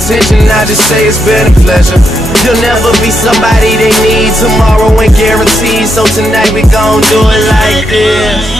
attention, I just say it's been a pleasure. You'll never be somebody they need tomorrow ain't guaranteed, so tonight we gon' do it like this.